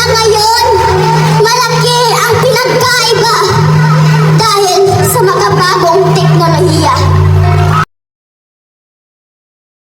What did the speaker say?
na ngayon.